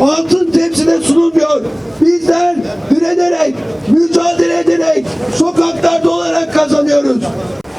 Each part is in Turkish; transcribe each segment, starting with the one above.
altın tepside sunulmuyor. Bizler direnerek, mücadele ederek, sokaklarda olarak kazanıyoruz.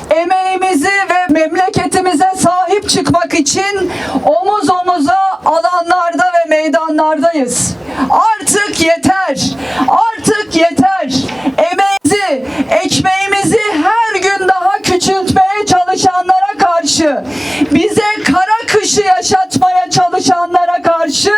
emeğimizi ve memleketimize sahip çıkmak için omuz omuza alanlarda ve meydanlardayız. Artık yeter. Artık yeter. Emeğimizi, ekmeğimizi her gün daha küçültmeye çalışanlara karşı, bize kara kışı yaşatmaya çalışanlara karşı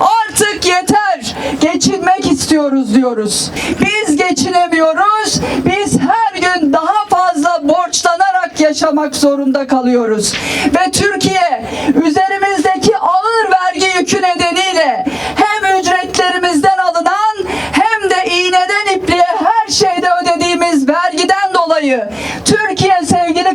artık yeter. Geçinmek istiyoruz diyoruz. Biz geçinemiyoruz. Biz her gün daha fazla borçlanarak yaşamak zorunda kalıyoruz. Ve Türkiye üzerimizdeki ağır vergi yükü nedeniyle hem ücretlerimizden alınan hem de iğneden ipliğe her şeyde ödediğimiz vergiden dolayı Türkiye sevgili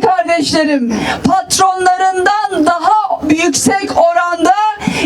kardeşlerim patronlarından yüksek oranda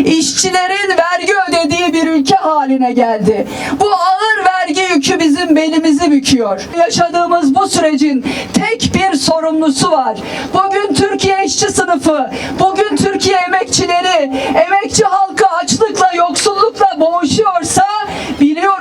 işçilerin vergi ödediği bir ülke haline geldi. Bu ağır vergi yükü bizim belimizi büküyor. Yaşadığımız bu sürecin tek bir sorumlusu var. Bugün Türkiye işçi sınıfı, bugün Türkiye emekçileri, emekçi halkı açlıkla, yoksullukla boğuşuyorsa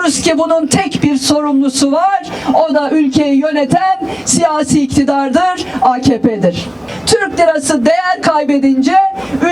biliyoruz ki bunun tek bir sorumlusu var. O da ülkeyi yöneten siyasi iktidardır, AKP'dir. Türk lirası değer kaybedince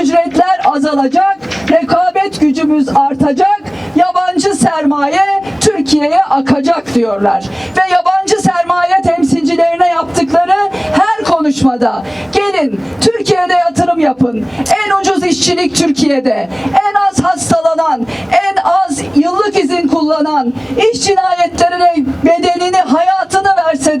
ücretler azalacak, rekabet gücümüz artacak, yabancı sermaye Türkiye'ye akacak diyorlar. Ve yabancı sermaye temsilcilerine yaptıkları her konuşmada gelin Türkiye'de yatırım yapın. En ucuz işçilik Türkiye'de. En az hastalanan, en az yıllık izin kullanan, iş cinayetlerine bedelini, hayatını verse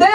de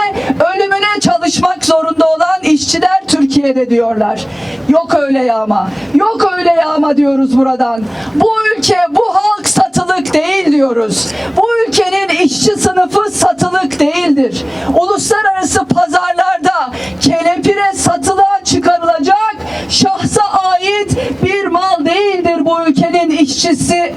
ölümüne çalışmak zorunda olan işçiler Türkiye'de diyorlar. Yok öyle yağma. Yok öyle yağma diyoruz buradan. Bu ülke, bu halk satılık değil diyoruz. Bu ülkenin işçi sınıfı satılık değildir. Uluslararası pazarlarda kelepire satılığa çıkarılacak şahsa ait bir mal değildir bu ülkenin işçisi,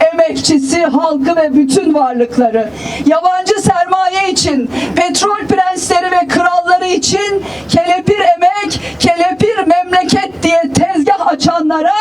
emekçisi, halkı ve bütün varlıkları. Yabancı sermaye için, petrol prensleri ve kralları için kelepir emek, kelepir memleket diye tezgah açanlara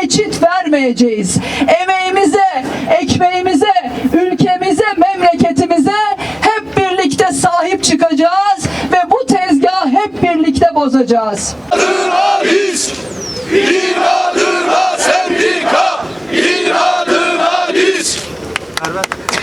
geçit vermeyeceğiz. Emeğimize, ekmeğimize, ülkemize, memleketimize hep birlikte sahip çıkacağız ve bu tezgahı hep birlikte bozacağız.